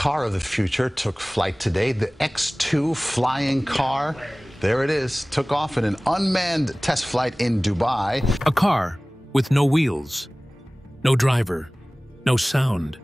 car of the future took flight today. The X2 flying car, there it is, took off in an unmanned test flight in Dubai. A car with no wheels, no driver, no sound.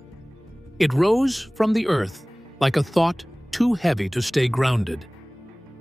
It rose from the earth like a thought too heavy to stay grounded.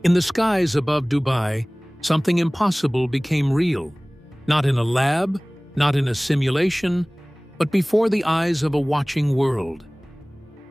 In the skies above Dubai, something impossible became real. Not in a lab, not in a simulation, but before the eyes of a watching world.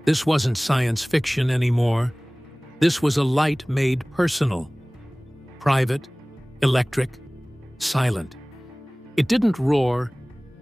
This wasn't science fiction anymore. This was a light made personal. Private, electric, silent. It didn't roar,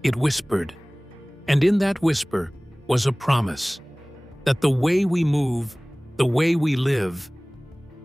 it whispered. And in that whisper was a promise that the way we move, the way we live,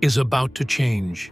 is about to change.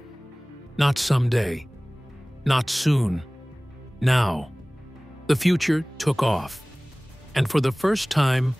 Not someday, not soon, now. The future took off, and for the first time,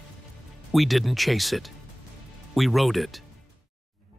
we didn't chase it. We rode it.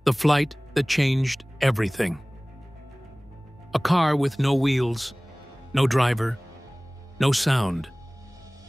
The flight that changed everything. A car with no wheels, no driver, no sound.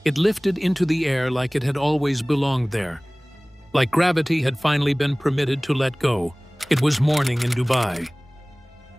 It lifted into the air like it had always belonged there. Like gravity had finally been permitted to let go. It was morning in Dubai.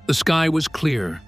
The sky was clear,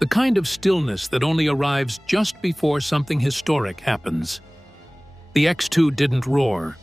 the kind of stillness that only arrives just before something historic happens. The X2 didn't roar.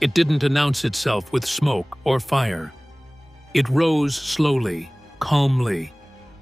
It didn't announce itself with smoke or fire. It rose slowly, calmly,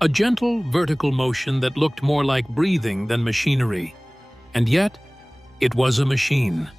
a gentle vertical motion that looked more like breathing than machinery. And yet, it was a machine.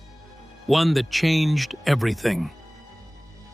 One that changed everything.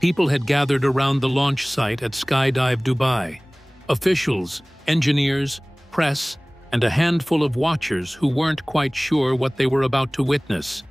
People had gathered around the launch site at Skydive Dubai. Officials, engineers, press, and a handful of watchers who weren't quite sure what they were about to witness.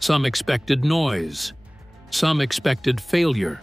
Some expected noise. Some expected failure.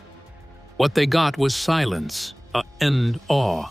What they got was silence, uh, and awe.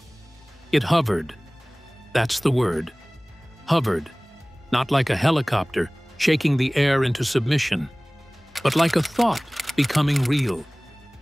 It hovered. That's the word. Hovered. Not like a helicopter, shaking the air into submission, but like a thought becoming real.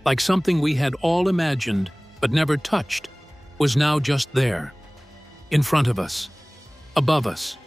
Like something we had all imagined, but never touched, was now just there, in front of us, above us.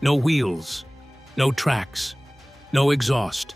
No wheels, no tracks, no exhaust,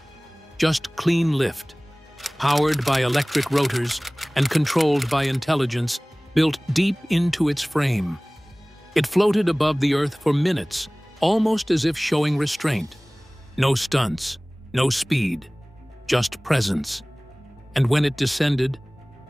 just clean lift, powered by electric rotors and controlled by intelligence built deep into its frame. It floated above the earth for minutes, almost as if showing restraint. No stunts, no speed, just presence. And when it descended,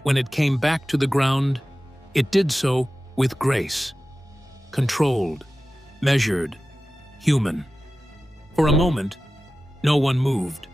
when it came back to the ground, it did so with grace. Controlled, measured, human. For a moment, no one moved.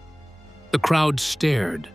The crowd stared,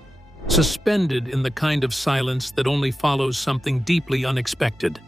suspended in the kind of silence that only follows something deeply unexpected.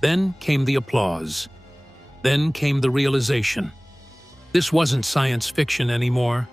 Then came the applause. Then came the realization. This wasn't science fiction anymore.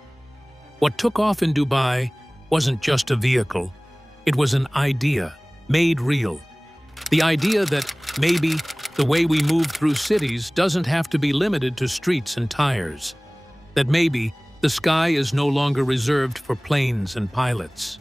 What took off in Dubai wasn't just a vehicle. It was an idea, made real. The idea that maybe the way we move through cities doesn't have to be limited to streets and tires. That maybe the sky is no longer reserved for planes and pilots.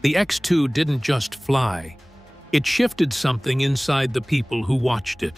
The X-2 didn't just fly. It shifted something inside the people who watched it.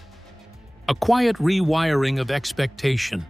A quiet rewiring of expectation.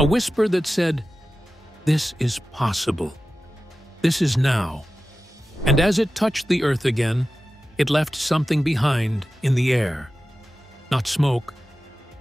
A whisper that said, this is possible. This is now. And as it touched the earth again, it left something behind in the air. Not smoke,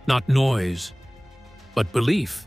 not noise, but belief.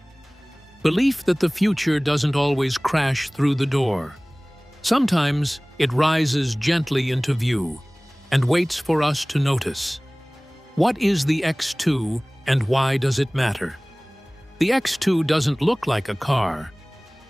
Belief that the future doesn't always crash through the door. Sometimes it rises gently into view and waits for us to notice. What is the X2 and why does it matter? The X2 doesn't look like a car,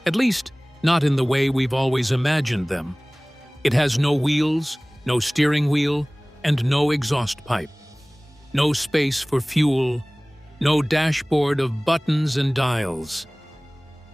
at least not in the way we've always imagined them. It has no wheels, no steering wheel, and no exhaust pipe. No space for fuel, no dashboard of buttons and dials.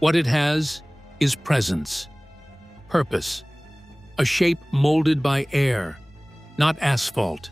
What it has is presence, purpose, a shape molded by air, not asphalt.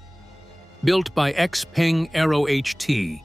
Built by Xpeng Aero HT,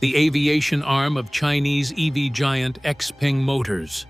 the aviation arm of Chinese EV giant Xpeng Motors.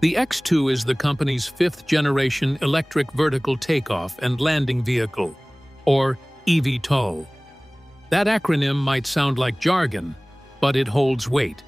The X2 is the company's fifth-generation electric vertical takeoff and landing vehicle, or eVTOL. That acronym might sound like jargon, but it holds weight.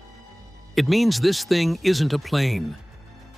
It means this thing isn't a plane.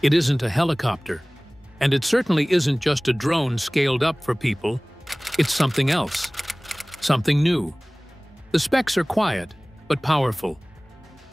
It isn't a helicopter. And it certainly isn't just a drone scaled up for people, it's something else. Something new. The specs are quiet, but powerful.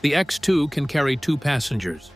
The X-2 can carry two passengers.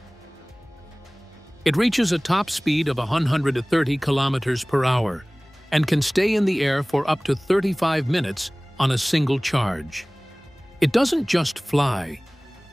It reaches a top speed of 130 kilometers per hour and can stay in the air for up to 35 minutes on a single charge. It doesn't just fly,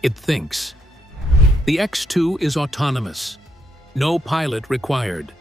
it thinks. The X-2 is autonomous. No pilot required.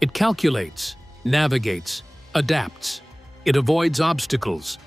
It calculates, navigates, adapts. It avoids obstacles,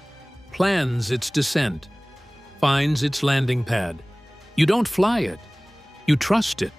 plans its descent, finds its landing pad. You don't fly it, you trust it.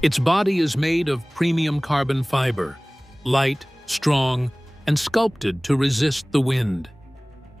Its body is made of premium carbon fiber, light, strong, and sculpted to resist the wind.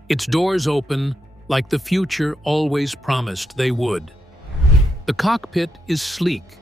Its doors open like the future always promised they would. The cockpit is sleek,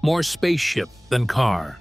more spaceship than car.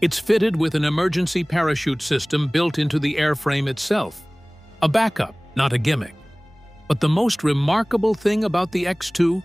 It's fitted with an emergency parachute system built into the airframe itself. A backup, not a gimmick. But the most remarkable thing about the X-2,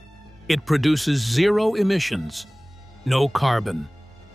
it produces zero emissions. No carbon.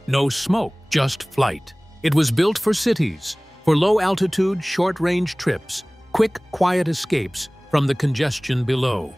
No smoke, just flight. It was built for cities, for low-altitude, short-range trips, quick, quiet escapes from the congestion below.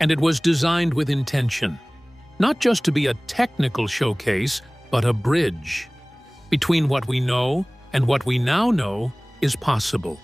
And it was designed with intention. Not just to be a technical showcase, but a bridge between what we know and what we now know is possible.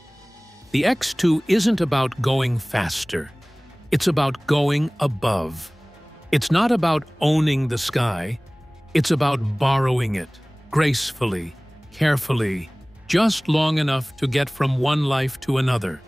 The X2 isn't about going faster. It's about going above. It's not about owning the sky. It's about borrowing it, gracefully, carefully, just long enough to get from one life to another.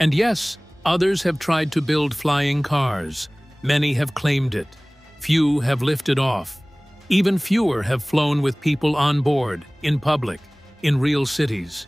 And yes, others have tried to build flying cars. Many have claimed it. Few have lifted off. Even fewer have flown with people on board, in public, in real cities.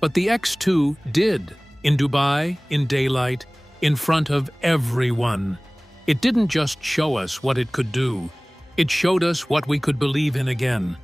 But the X-2 did, in Dubai, in daylight, in front of everyone. It didn't just show us what it could do, it showed us what we could believe in again.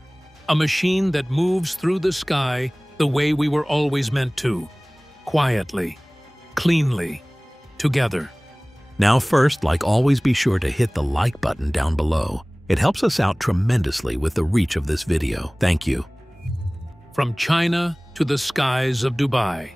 A machine that moves through the sky the way we were always meant to. Quietly, cleanly, together. Now first, like always be sure to hit the like button down below. It helps us out tremendously with the reach of this video. Thank you. From China to the skies of Dubai.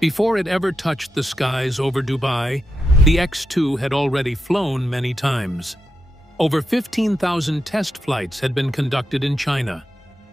Before it ever touched the skies over Dubai, the X-2 had already flown many times. Over 15,000 test flights had been conducted in China,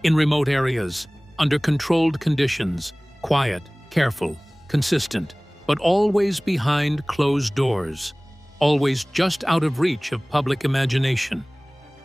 in remote areas, under controlled conditions, quiet, careful, consistent, but always behind closed doors always just out of reach of public imagination.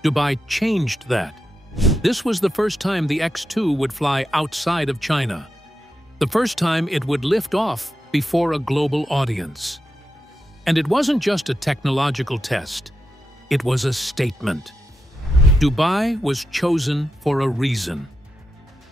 Dubai changed that. This was the first time the X-2 would fly outside of China. The first time it would lift off before a global audience. And it wasn't just a technological test. It was a statement. Dubai was chosen for a reason.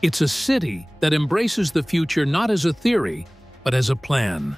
It's a city that embraces the future not as a theory, but as a plan.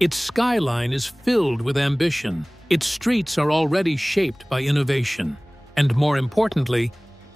Its skyline is filled with ambition. Its streets are already shaped by innovation. And more importantly,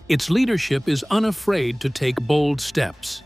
its leadership is unafraid to take bold steps.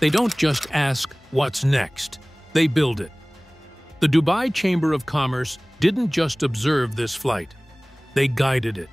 They don't just ask, what's next? They build it. The Dubai Chamber of Commerce didn't just observe this flight. They guided it,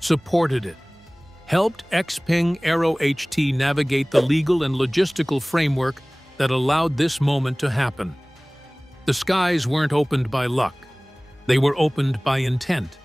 supported it, helped XPeng Aero HT navigate the legal and logistical framework that allowed this moment to happen. The skies weren't opened by luck. They were opened by intent.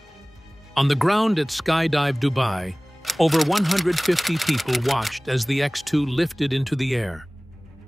On the ground at Skydive Dubai, over 150 people watched as the X-2 lifted into the air.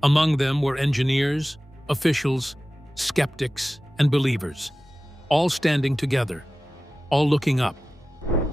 Among them were engineers, officials, skeptics, and believers, all standing together, all looking up.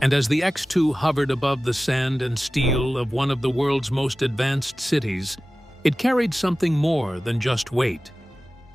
And as the X-2 hovered above the sand and steel of one of the world's most advanced cities, it carried something more than just weight.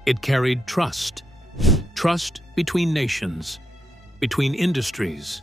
It carried trust. Trust between nations, between industries,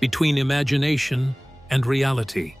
between imagination and reality.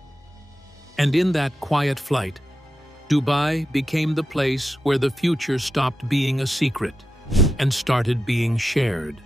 And in that quiet flight, Dubai became the place where the future stopped being a secret and started being shared.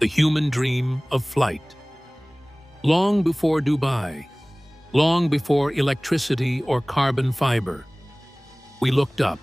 The human dream of flight. Long before Dubai, long before electricity or carbon fiber, we looked up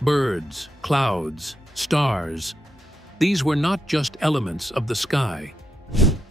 birds, clouds, stars. These were not just elements of the sky.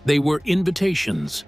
They were invitations,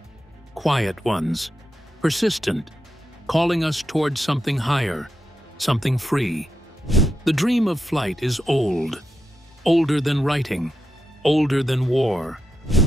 quiet ones, persistent, calling us towards something higher, something free. The dream of flight is old, older than writing, older than war.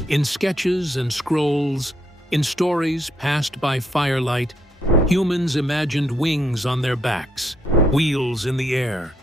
In sketches and scrolls, in stories passed by firelight, humans imagined wings on their backs, wheels in the air,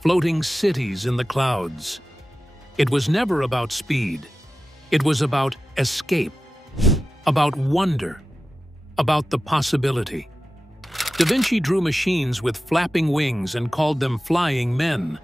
floating cities in the clouds. It was never about speed. It was about escape, about wonder, about the possibility. Da Vinci drew machines with flapping wings and called them flying men.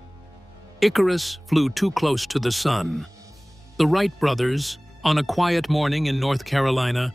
Icarus flew too close to the sun. The Wright brothers, on a quiet morning in North Carolina,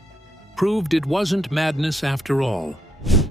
proved it wasn't madness after all.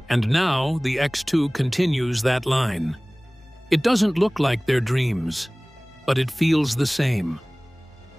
And now the X-2 continues that line. It doesn't look like their dreams, but it feels the same.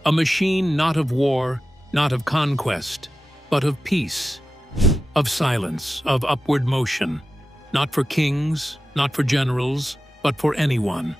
A machine not of war, not of conquest, but of peace, of silence, of upward motion, not for kings, not for generals, but for anyone.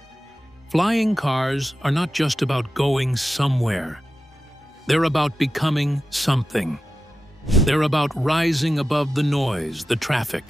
Flying cars are not just about going somewhere. They're about becoming something. They're about rising above the noise, the traffic,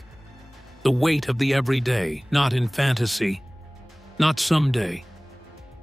the weight of the everyday, not in fantasy, not someday,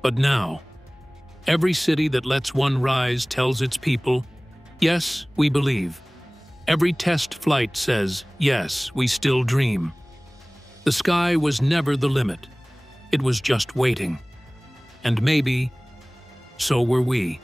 but now. Every city that lets one rise tells its people, yes, we believe. Every test flight says, yes, we still dream. The sky was never the limit. It was just waiting. And maybe, so were we.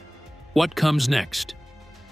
What comes next?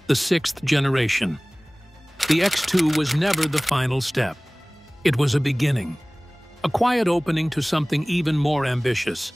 The sixth generation. The X2 was never the final step. It was a beginning. A quiet opening to something even more ambitious.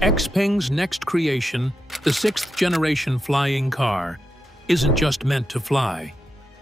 Xpeng's next creation, the sixth generation flying car, isn't just meant to fly.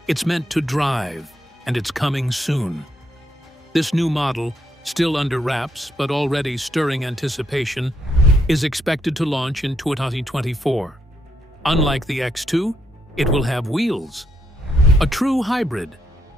It's meant to drive, and it's coming soon. This new model, still under wraps but already stirring anticipation, is expected to launch in 2024. Unlike the X2, it will have wheels. A true hybrid,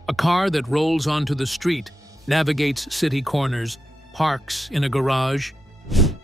a car that rolls onto the street, navigates city corners, parks in a garage,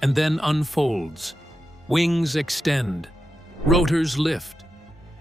and then unfolds. Wings extend, rotors lift,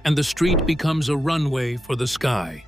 and the street becomes a runway for the sky.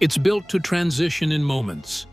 It's built to transition in moments,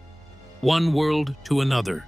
one world to another,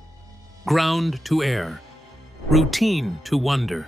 ground to air, routine to wonder.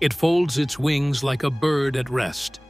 It folds its wings like a bird at rest,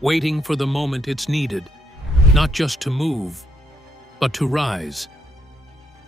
waiting for the moment it's needed, not just to move, but to rise.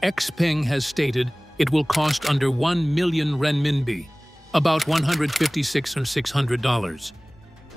Xpeng has stated it will cost under 1 million renminbi, about 156 or $600.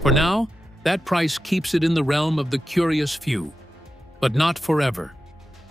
For now, that price keeps it in the realm of the curious few. But not forever.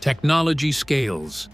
Technology scales,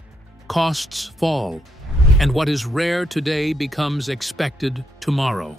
costs fall, and what is rare today becomes expected tomorrow.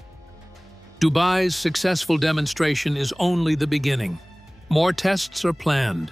Dubai's successful demonstration is only the beginning. More tests are planned,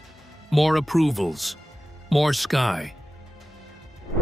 more approvals, more sky.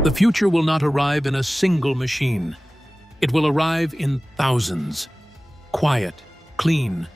The future will not arrive in a single machine. It will arrive in thousands. Quiet, clean,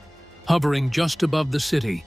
hovering just above the city.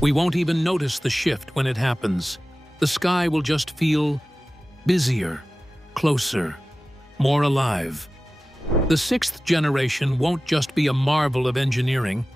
We won't even notice the shift when it happens. The sky will just feel busier, closer, more alive. The sixth generation won't just be a marvel of engineering,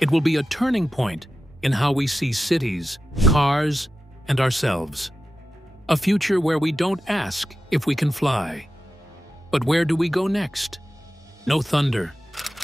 it will be a turning point in how we see cities, cars, and ourselves. A future where we don't ask if we can fly. But where do we go next? No thunder,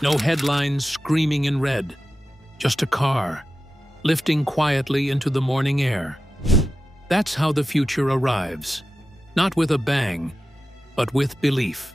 no headlines screaming in red, just a car, lifting quietly into the morning air. That's how the future arrives, not with a bang, but with belief.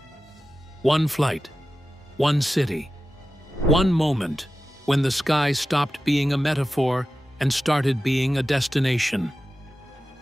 One flight, one city, one moment when the sky stopped being a metaphor and started being a destination.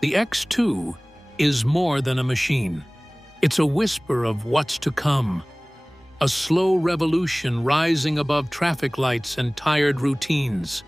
The X2 is more than a machine. It's a whisper of what's to come, a slow revolution rising above traffic lights and tired routines.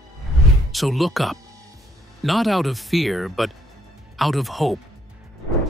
So look up, not out of fear, but out of hope.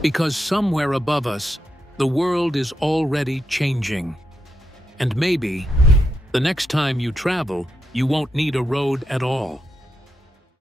Because somewhere above us, the world is already changing. And maybe, the next time you travel, you won't need a road at all.